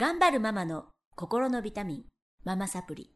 頑張るママの心のビタミンママサプリ。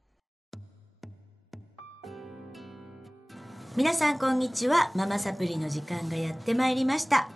皆さんこんにちは。ママサプリの時間がやってまいりました。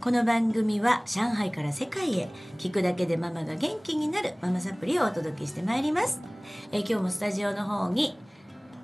この番組は上海から世界へ聞くだけでママが元気になるママサプリをお届けしてまいります。え今日もスタジオの方に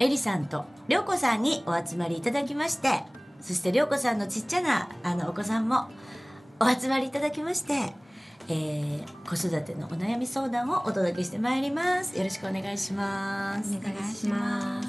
エリさんとりょうこさんにお集まりいただきましてそしてりょうこさんのちっちゃなあのお子さんもお集まりいただきましてえー、子育てのお悩み相談をお届けしてまいります。よろしくお願いします。お願いします。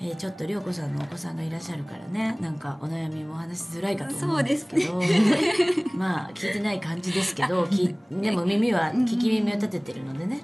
えー、ちょっと涼子さんのお子さんがいらっしゃるからねなんかお悩みも話しづらいかと思うんですけど、ね、まあ聞いてない感じですけどきでも耳は聞き耳を立ててるのでね、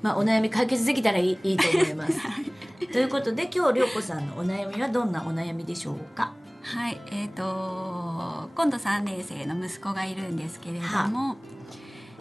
まあ、お悩み解決できたらいいいいと思います。ということで今日涼子さんのお悩みはどんなお悩みでしょうか？はい。えーと、今度3年生の息子がいるんですけれども、は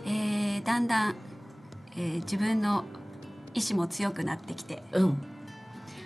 えー、だんだん、えー、自分の意志も強くなってきて、うん、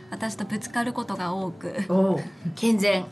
私とぶつかることが多く 健全。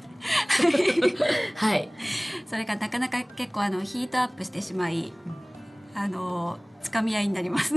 はい。それがなかなか結構あのヒートアップしてしまいあのつかみ合いになります。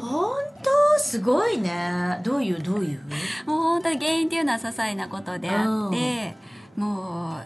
本当？すごいね。どういうどういう？もう本当に原因っていうのは些細なことであってもう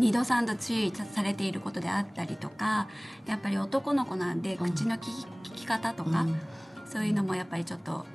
2度3度注意されていることであったりとかやっぱり男の子なんで口の聞き方とか、そういうのもやっぱりちょっと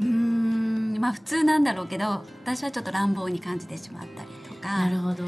うんまあ普通なんだろうけど私はちょっと乱暴に感じてしまったりとか。なるほど。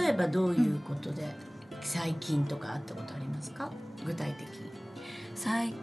例えばどういうことで、最近とかあったことありますか？具体的に。最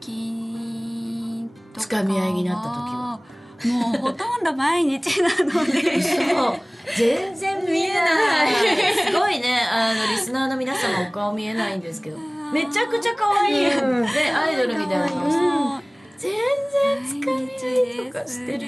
近とかつかみ合いになった時は。もうほとんど毎日なので。そう全然見えない。すごいねあのリスナーの皆様お顔見えないんですけど。めちゃくちゃ可愛い、うん、でアイドルみたいな顔して、全然疲れとかしてる。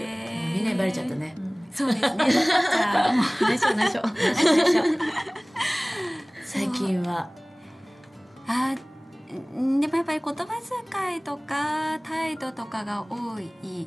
みんなにバレちゃったね、そうですね。内緒内緒最近は。あでもやっぱり言葉遣いとか態度とかが多い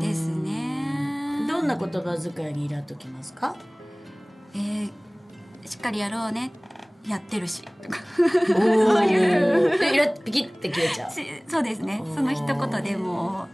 ですねどんな言葉遣いにイラっときますか？えー、しっかりやろうね。やってるし。とかそういう。イラピキって切れちゃう。そうですね。その一言でも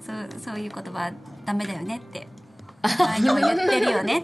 そうそういう言葉ダメだよねって。前にも言ってるよね。っ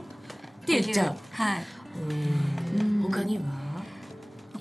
て言っちゃう。はい。他には？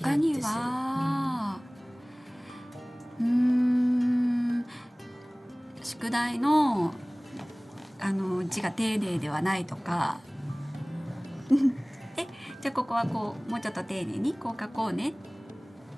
他にはうん。宿題のあの字が丁寧ではないとか えじゃあここはこうもうちょっと丁寧にこう書こうねっ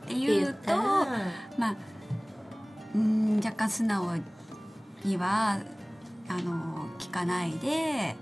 ていうとまあうん若干素直にはあの聞かないで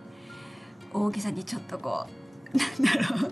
大げさにちょっとこう なんだろ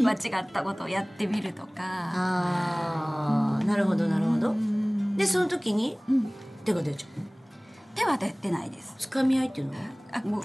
う 間違ったことをやってみるとか。あなるほどなるほど。でその時に、うん、手が出ちゃう。手は出てないです。つかみ合いっていうのは？あもう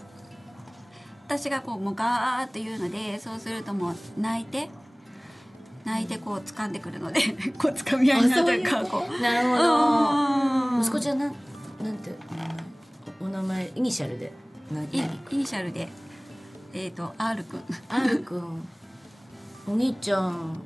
私がこうもうガーッと言うのでそうするともう泣いて泣いてこう掴んでくるので こう掴み合いになるかこう。なるほど。息子ちゃんなんなんてお名前イニシャルでイイニシャルで。えっ、ー、と R 君 R 君お兄ちゃん。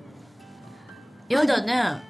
やだね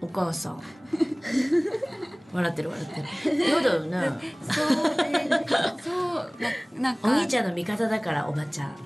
お母さん 笑ってる笑ってる。そうだよね。そうそうなんか。お兄ちゃんの味方だからおばちゃん。ど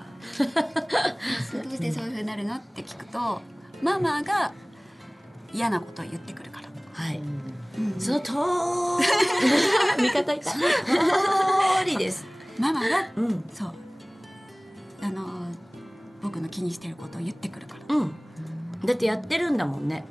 うしてそういうふうになるの？って聞くとママが嫌なことを言ってくるから。はい、うん、その通り。味方いたその通りです。ママが、うん、そう。あの僕の気にしてることを言ってくるから、うん、だってやってるんだもんね。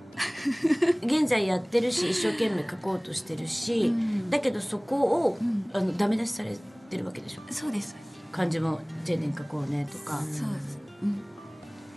現在やってるし一生懸命書こうとしてるし、うん、だけどそこを、うん、あのダメ出しされてるわけでしょ。そうです。漢字も丁寧に書こうねとか。そうです、うん、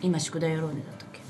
今宿題やろうねだったっけ？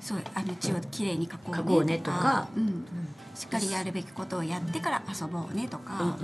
そう。あの字をきれいに書こうね書こうねとか、うん、しっかりやるべきことをやってから遊ぼうねとか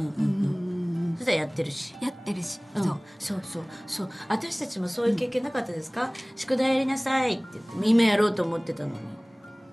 そしたらやってるし。やってるし、うん、そうそうそうそう。私たちもそういう経験なかったですか、宿題やりなさいって言って今やろうと思ってたのに。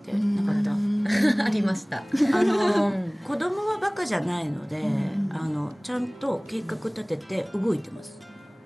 ってなかった？ありました。あの子供はバカじゃないのであのちゃんと計画立てて動いてます。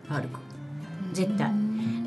はるく絶対。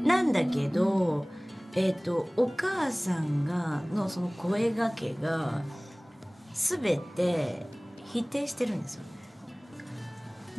なんだけどえっ、ー、とお母さんがのその声がけが全て否定してるんですよ。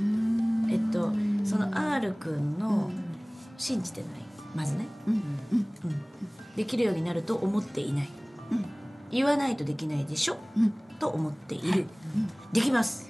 うん。えっとその R 君の信じてない。まずね、うん。うん。うん、できるようになると思っていない。うん。言わないとできないでしょ？うん。と思っている、できます。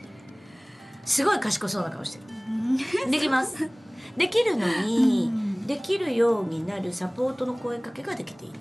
すごい賢そうな顔してる。できます。できるのに、うん。できるようになるサポートの声かけができていない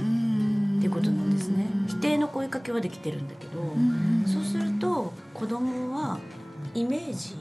うん。っていうことなんですね。否定の声かけはできてるんだけど、うん。そうすると子供はイメージ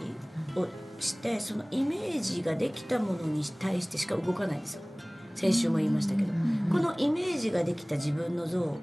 をしてそのイメージができたものに対してしか動かないんですよ。先週も言いましたけど、このイメージができた自分の像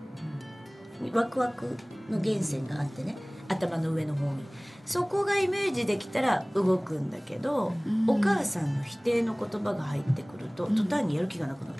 にワクワクの源泉があってね。頭の上の方に。そこがイメージできたら動くんだけど、うん。お母さんの否定の言葉が入ってくると途端にやる気がなくなる、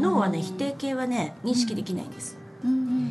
脳はね否定系はね認識できないんです、うん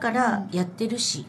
からやってるし、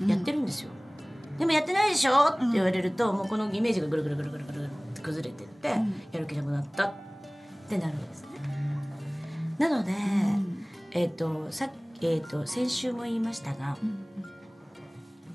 うん。やってるんですよ。でもやってないでしょって言われると、もうこのイメージがぐるぐるぐるぐるぐるって崩れてって、ん。やる気なくなったってなるんですね。なので、うん。えっ、とさっき、えー、と先週も言いましたがうん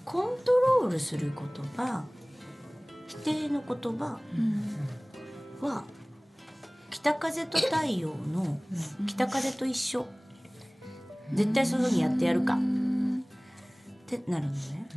コントロールする言葉否定の言葉うん。は北風と太陽の北風と一緒。絶対そういうふうにやってやるかってなるのね。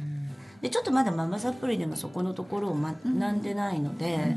でちょっとまだママサプリでもそこのところを学んでないので、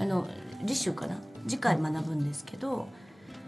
あの次週かな。次回学ぶんですけど、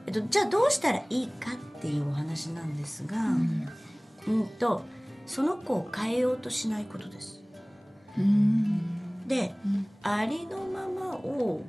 えっと、じゃあどうしたらいいかっていうお話なんですが、うん、とその子を変えようとしないことです。うん。でうん。ありのままを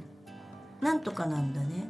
なんとかなんだね。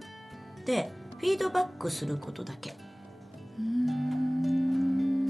でフィードバックすることだけ。うん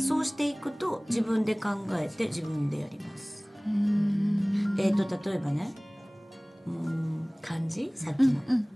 そうしていくと自分で考えて自分でやります。うん。えー、と例えばねうん漢字？さっきの、うん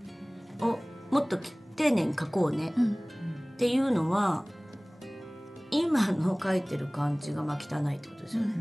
をもっと丁寧に書こうね。うん。っていうのは今の書いてる漢字がまあ汚いってことですよね。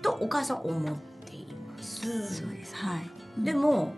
とお母さん思っています。そうです。はい。でも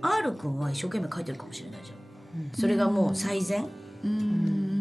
R 君は一生懸命書いてるかもしれないじゃん。それがもう最善、うんうん、うん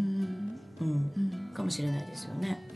かもしれないですよね。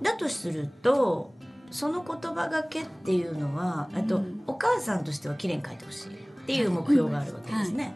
だとするとその言葉がけっていうのは、あとうん。お母さんとしては綺麗に書いてほしいっていう目標があるわけですね。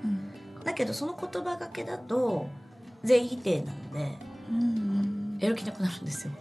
はい。だけどその言葉がけだと全否定なのでうん。やる気なくなるんですよ。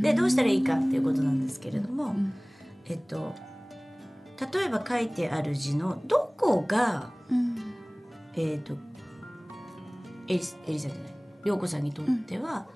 でどうしたらいいかっていうことなんですけれども、うん。えっと例えば書いてある字のどこがうん。えっ、とエリスエリさんじゃない涼子さんにとっては、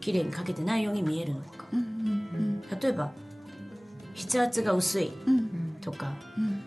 綺麗に書けてないように見えるのか。うんうん例えば筆圧が薄いうんとかうん。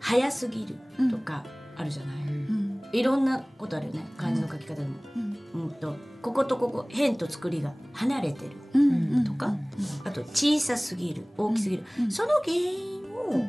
早すぎるとかあるじゃない、うん。いろんなことあるよね漢字の書き方でも、うん。うん、とこことここ辺と作りが離れてるうんとか、あと小さすぎる大きすぎる、うんその原因を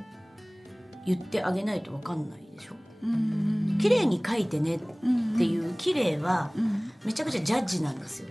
言ってあげないと分かんないでしょ。うん綺麗に書いてねっうんていう綺麗はうん。めちゃくちゃジャッジなんですよ、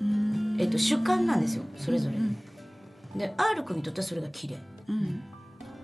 うん。えっと主観なんですよそれぞれ、うんで R 君にとってはそれが綺麗。うん。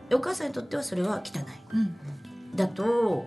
でお母さんにとってはそれは汚い。うん。だと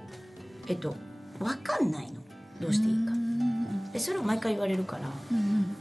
えっと分かんないの。どうしていいか。うん。でそれを毎回言われるからうん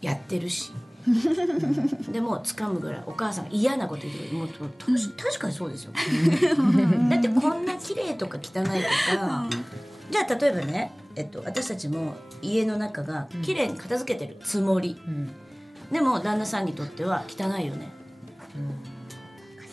やってるし。でも掴むぐらいお母さんが嫌なこと言ってもうと確かにそうですよ。だってこんな綺麗とか汚いとかじゃあ例えばね、えっと、私たちも家の中が綺麗に片付けてるつもり、でも旦那さんにとっては汚いよね。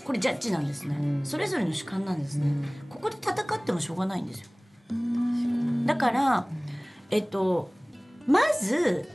これジャッジなんですね、うん。それぞれの主観なんですね、ここで戦ってもしょうがないんですよ。うん。だから、えっとまず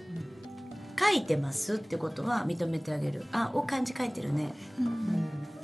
書いてますってことは認めてあげる。あお漢字書いてるね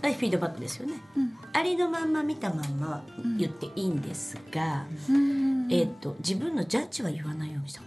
あフィードバックですよね。うん。ありのまんま見たまんま言っていいんですが、うん。えっと自分のジャッジは言わないようにした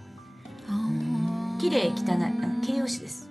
綺麗汚いあ形容詞です。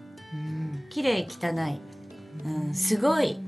綺麗汚い、うん、すごい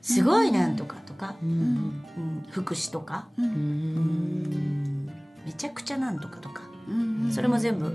すごいなんとかとか、うん、福祉とか、うん。うん、めちゃくちゃなんとかとかうん。それも全部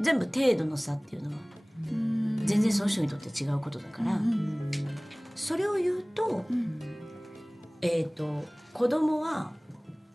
全部程度の差っていうのはうん。全然その人にとって違うことだから、うんそれを言うと,、うん。えー、と子供は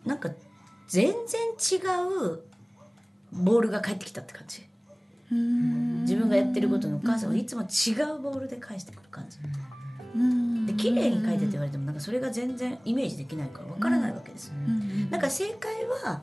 なんか全然違うボールが返ってきたって感じ。自分がやってることのお母さんはいつも違うボールで返してくる感じ。で綺麗に書いてって言われてもなんかそれが全然イメージできないからわからないわけです。よ、だから正解は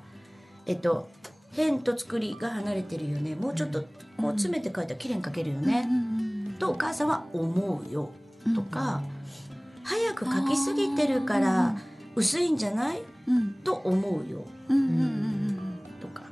えっと辺と作りが離れてるよね。もうちょっとこう詰めて書いたら綺麗に書けるよね、とお母さんは思うよとか、早く書きすぎてるから薄いんじゃない、と思うよ、とか、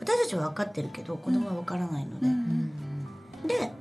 私たちは分かってるけど子供は分からないので、で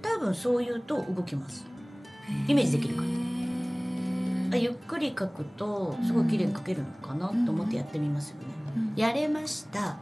多分そう言うと動きます。イメージできるからゆっくり書くとすごい綺麗に書けるのかな？と思ってやってみますよね、やれました。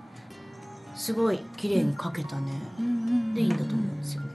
すごい綺麗に書けたね、でいいんだと思うんですよ。ね、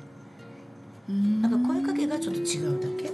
なんか声かけがちょっと違うだけ、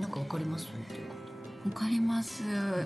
なんかわかります？わかります。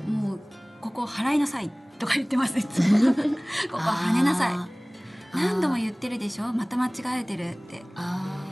もうここ払いなさいとか言ってますいつも。ここ跳ねなさい。何度も言ってるでしょ？また間違えてるって。あ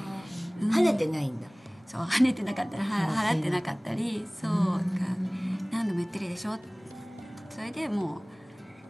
あ、跳ねてないんだ。そう跳ねてなかったら払ってなかったり。そうか何度も言ってるでしょ？それでも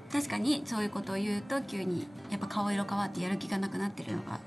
う確かにそういうことを言うと急にやっぱ顔色変わってやる気がなくなってるのが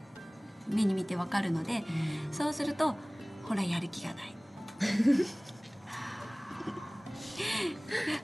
目に見てわかるので、うん、そうするとほらやる気がない。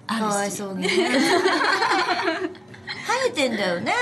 かわいそうにね。晴れてんだよね。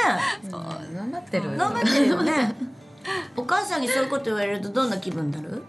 そう。頑張ってる頑張ってるよね。お母さんにそういうこと言われるとどんな気分になる？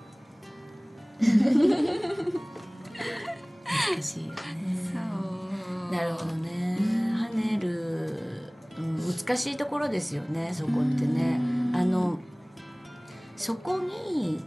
難しいよね。なるほどね。跳ねる、うん、難しいところですよねそこってね。あのそこに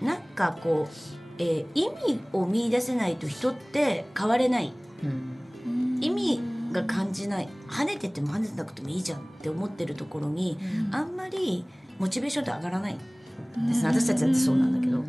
なんかこう、えー、意味を見出せないと人って変われない、うん、意味が感じない。跳ねてても跳ねてなくてもいいじゃんって思ってるところに、うん、あんまりモチベーションって上がらないです、私たちだってそうなんだけど、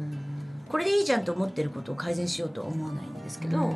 これでいいじゃんと思ってることを改善しようとは思わないんですけど、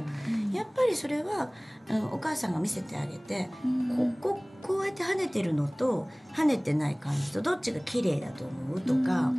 やっぱりそれは、うん、お母さんが見せてあげて、こここうやって跳ねてるのと跳ねてない感じとどっちが綺麗だと思うとか、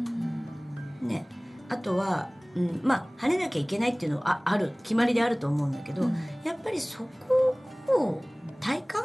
ね。あとはうん、まあ跳ねなきゃいけないっていうのはある決まりであると思うんだけど、うん、やっぱりそこを体感、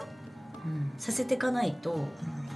させていかないと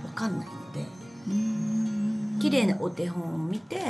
分かんないので、うん、綺麗なお手本を見て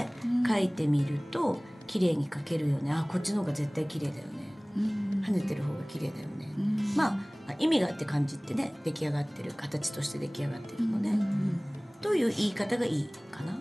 書いてみると綺麗に書けるよね。あこっちの方が絶対綺麗だよね、跳ねてる方が綺麗だよね、まあ意味があって感じってね出来上がってる形として出来上がってるので、という言い方がいいかな。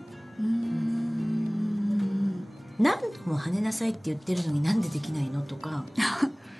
何度も跳ねなさいって言ってるのになんでできないのとか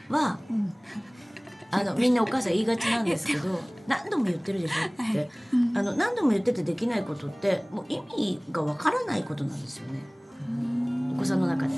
は、うん、あのみんなお母さん言いがちなんですけど 何度も言ってるでしょって、はい。あの何度も言っててできないことってもう意味がわからないことなんですよね。お子さんの中で。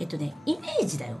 えっとねイメージだよ、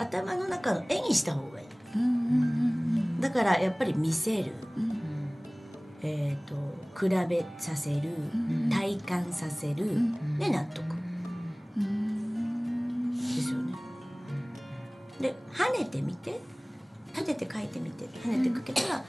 頭の中の絵にした方がいい。だからやっぱり見せる、えーと、比べさせる、体感させる、で納得、ですよね。で跳ねてみて。立てて書いてみて。跳ねて書けたら、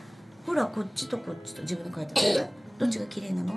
ほらこっちとこっちと自分の書いた絵がどっちが綺麗なの、っ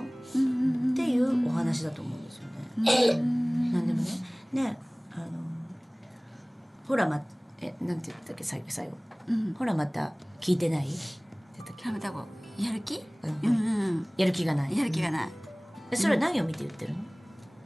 ていうお話だと思うんですよね。なんでもね。ねほらまえなんて言ったっけ？最後最後、ほらまた聞いてない？って言ったっけ？やる気、うんうん。やる気がない。やる気がない、それは何を見て言ってるの、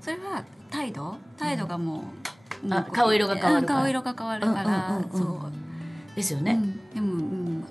それは態度？態度がもう、あ顔色が変わる顔色が変わるから、そう。ですよね、でも、うん、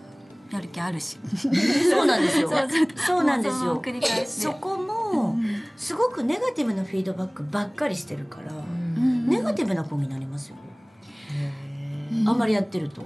やる気あるし。そうなんですよ。そうなんですよ。そこもすごくネガティブなフィードバックばっかりしてるから、ネガティブな子になりますよ、あんまりやってると。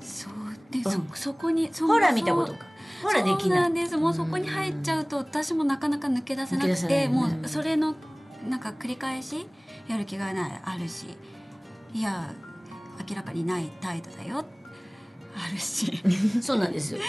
そうで、そそこにほら見たことか。ほらできないなんですもうそこに入っちゃうと私もなかなか抜け出せなくて、もうそれのなんか繰り返しやる気がないあるし。いや明らかにない態度だよ。あるし。そうなんですよ。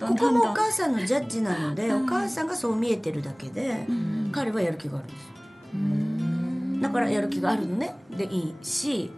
ここもお母さんのジャッジなので、お母さんがそう見えてるだけで、彼はやる気があるんですよ。だからやる気があるのね。でいいし、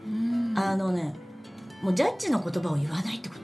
あのねもうジャッジの言葉を言わないってこと。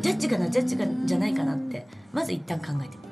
ジャッジかなジャッジかじゃないかなってまず一旦考えてみる、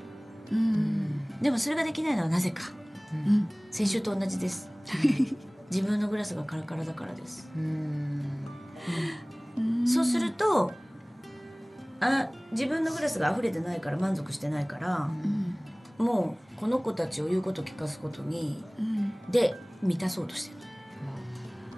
うん、でもそれができないのはなぜか、うん、先週と同じです。自分のグラスがカラカラだからです、うん。そうするとあ自分のグラスが溢れてないから満足してないから、もうこの子たちを言うこと聞かすことにで満たそうとしてる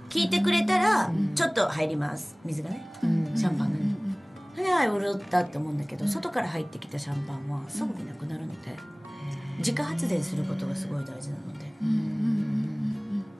聞いてくれたら、ちょっと入ります。水がね。シャンパンがね。はいはい潤ったって思うんだけど、外から入ってきたシャンパンはすぐになくなるので、自家発電することがすごい大事なので、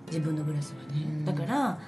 自分のグラスはね、うん。だから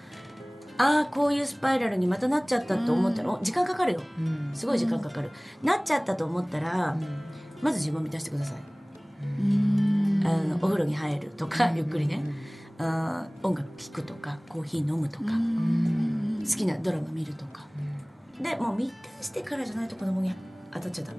ああこういうスパイラルにまたなっちゃったと思ったら、お時間かかるよ。うん。すごい時間かかる、なっちゃったと思ったら、まず自分を満たしてください、あのお風呂に入るとか、ゆっくりね、あー音楽聴くとかコーヒー飲むとか、好きなドラマ見るとか、でもう満たしてからじゃないと子供に当たっちゃダメ、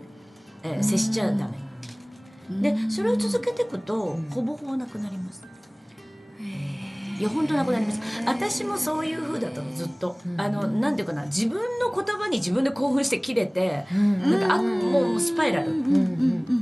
えー接しちゃダメ、でそれを続けていくと、ほぼほぼなくなりますいや本当なくなります。私もそういう風だったのずっと、あのなんていうかな自分の言葉に自分で興奮して切れて、なんかあもうスパイラル、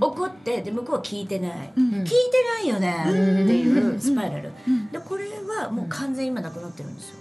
怒ってで向こうは聞いてない、聞いてないよねっていうスパイラル、でこれはもう完全に今なくなってるんですよ、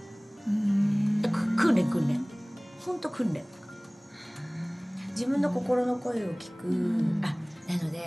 訓練訓練。本当訓練。自分の心の声を聞く、あなので、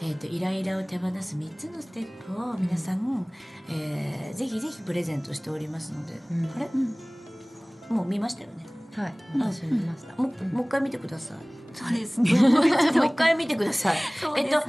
えー、とイライラを手放す3つのステップを皆さん、えーぜひぜひプレゼントしておりますので、うん。あれ？もう見ましたよね？はい。私見ました。もうもう一回見てください。そうですね。もう一回見てください。そうえっと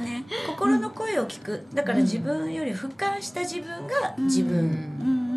心の声を聞く。だから自分より俯瞰した自分が自う分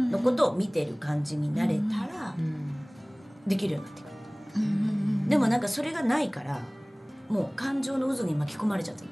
ん。のことを見てる感じになれたらうん。できるようになってくる。でもなんかそれがないからもう感情の渦に巻き込まれちゃってる。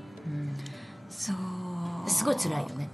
そうすごい辛いよね。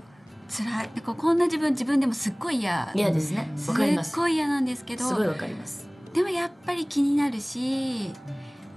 辛い。なんかこんな自分自分でもすっごい嫌。嫌ですね。うん。わかります。すっごい嫌なんですけどすごいわかります。でもやっぱり気になるし、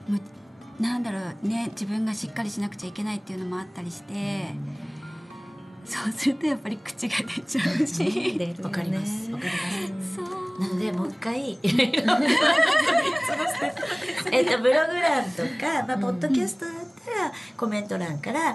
むなんだろうね自分がしっかりしなくちゃいけないっていうのもあったりして、そうするとやっぱり口が出ちゃうし、わかります。わかります。そう。なのでもう一回。いろいろえっとブログ欄とか、まあ、ポッドキャストだったらコメント欄から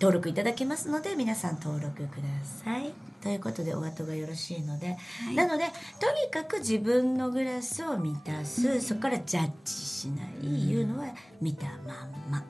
登録いただけますので皆さん登録ください。ということでお後がよろしいので、い。なのでとにかく自分のグラスを満たす、そこからジャッジしない、いうのは見たまんま。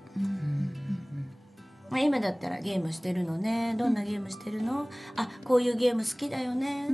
まあ、今だったらゲームしてるのね。どんなゲームしてるの、あこういうゲーム好きだよね、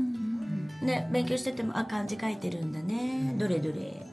ね勉強しててもあ漢字書いてるんだね、どれどれ。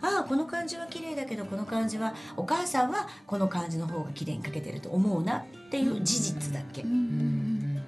あこの漢字は綺麗だけどこの漢字はお母さんはこの漢字の方が綺麗に書けてると思うなっていう事実だけ、うん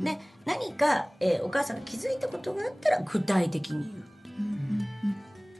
で何か、えーお母さんが気づいたことがあったら具体的に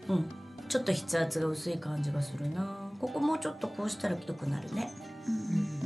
言う、うん、ちょっと筆圧が薄い感じがするな。ここもうちょっとこうしたら良くなるね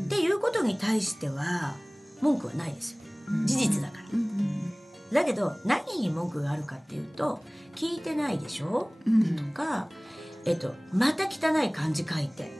っていうことに対しては文句はないですよ。事実だから。だけど何に文句があるかっていうと聞いてないでしょ？とか、えっと、また汚い漢字書いて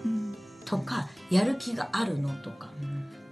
とかやる気があるのとか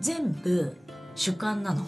全部主観なの。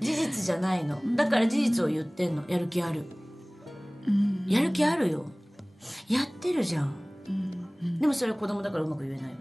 事実じゃないの。だから事実を言ってんの。やる気ある。やる気あるよ。やってるじゃん。でもそれは子供だからうまく言えないよね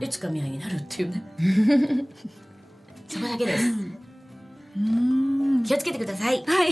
でつかみ合いになるっていうね。そこだけです。気をつけてください。はい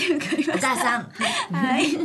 お母さん。たはい。とい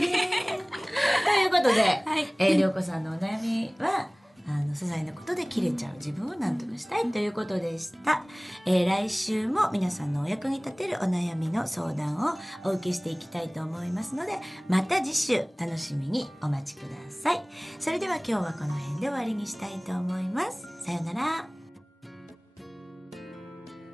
うことで、はい。えー、涼子さんのお悩みはあの些細なことで切れちゃう。自分を何とかしたいということでした、えー来週も皆さんのお役に立てるお悩みの相談をお受けしていきたいと思いますのでまた次週楽しみにお待ちください。それでは今日はこの辺で終わりにしたいと思います。さようなら。